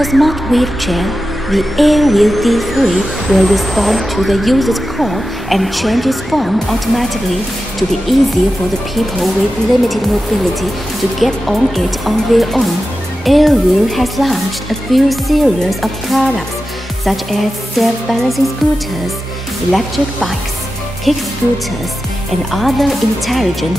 a smart wheelchair, the Airwheel D3 will respond to the user's call and change its form automatically to be easier for the people with limited mobility to get on it on their own. Airwheel has launched a few series of products such as self-balancing scooters, electric bikes, kick scooters, and other intelligent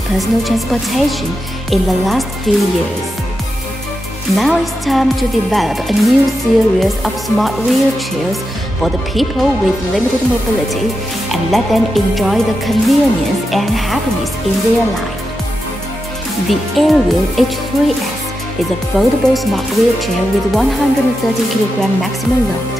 personal transportation in the last few years. Now it's time to develop a new series of smart wheelchairs for the people with limited mobility and let them enjoy the convenience and happiness in their life. The Airwheel H3S is a foldable smart wheelchair with 130 kg maximum load.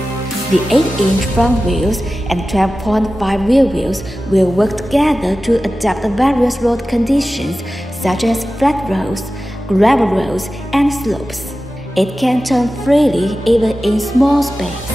The 8-inch front wheels and 12.5 rear wheels will work together to adapt various road conditions such as flat roads, gravel roads, and slopes. It can turn freely even in small space.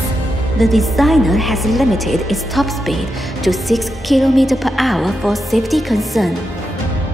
The designer has limited its top speed to 6 km per hour for safety concern.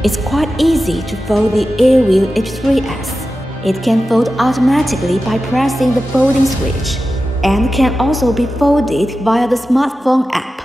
It's quite easy to fold the Airwheel H3S. It can fold automatically by pressing the folding switch and can also be folded via the smartphone app.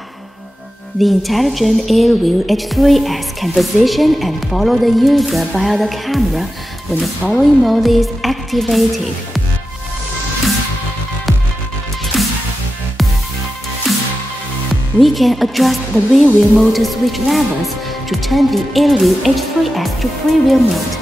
The intelligent Airwheel H3S can position and follow the user via the camera when the following mode is activated. We can adjust the rear wheel motor switch levers to turn the Airwheel H3S to freewheel mode.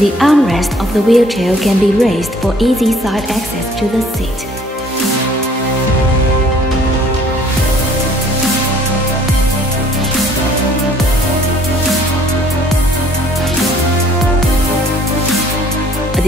The armrest of the wheelchair can be raised for easy side access to the seat.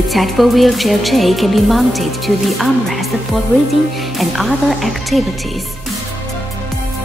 Detachable wheelchair tray can be mounted to the armrest for reading and other activities.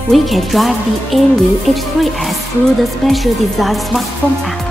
We can drive the Airwheel H3S through the special designed smartphone app.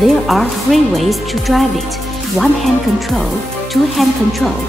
There are three ways to drive it, one-hand control, two-hand control,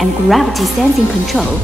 and gravity sensing control.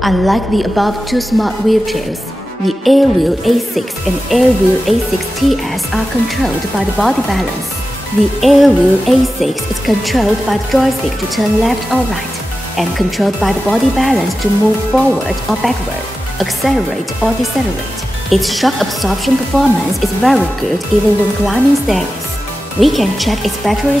Unlike the above two smart wheelchairs, the Airwheel A6 and Airwheel A6TS are controlled by the body balance. The Airwheel A6 is controlled by the joystick to turn left or right, and controlled by the body balance to move forward or backward, accelerate or decelerate. Its shock absorption performance is very good even when climbing stairs. We can check its battery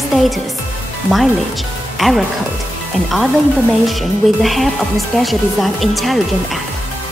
status, mileage, error code, and other information with the help of the special designed intelligent app.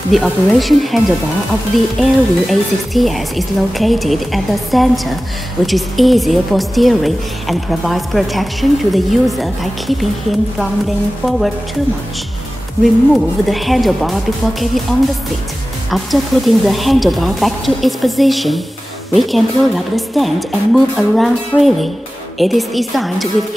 The operation handlebar of the Airwheel A6TS is located at the center, which is easier for steering and provides protection to the user by keeping him from leaning forward too much. Remove the handlebar before getting on the seat. After putting the handlebar back to its position, we can pull up the stand and move around freely. It is designed with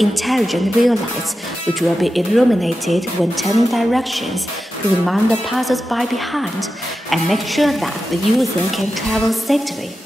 intelligent wheel lights, which will be illuminated when turning directions to remind the passers-by behind and make sure that the user can travel safely.